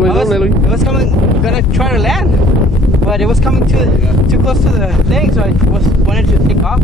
Luis? It was coming, gonna try to land, but it was coming too too close to the thing, so I was wanted to take off.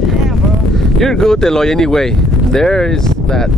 Damn, bro. You're good, Eloy, anyway. There is that.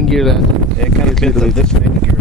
Ringera. Yeah, kind of bits of this Ringera.